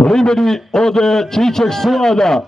Limeni od e, Čičeg Suada.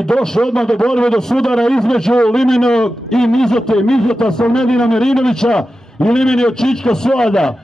I došlo odmah do borbe, do sudara između Limenog i Mizote. Mizota sa Medina Merinovića i Limeni od Čička Suada.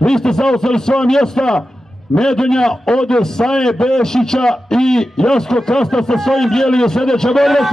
Vi ste zauzeli svoja mjesta. Medunja od Saje Bešića i Jasko Kasta sa svojim bijelim sljedeća borba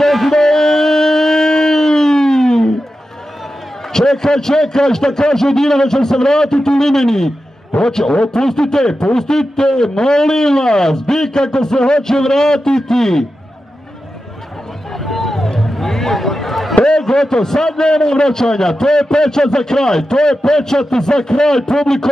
Čekaj, čekaj, šta kaže Dina da će se vratiti u Limeni. Hoće, o, pustite, pustite, molim vas, bi kako se hoće vratiti. E, gotovo, sad nema vraćanja, to je pečat za kraj, to je pečat za kraj, publiko!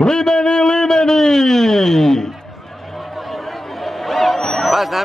Limeni, limeni!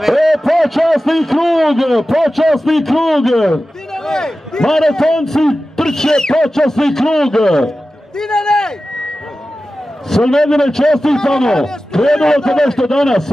E, počasni krug, počasni krug! Maratonci trče počasni krug! Srmedine čestitamo, krenulo se nešto danas.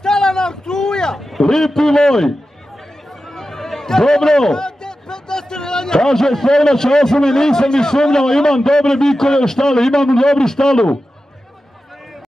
Stala nam struja! Lipi moj, dobro, kaže Selma Časili, nisam ni sumnjao, imam dobre bikove u štali, imam dobru štalu.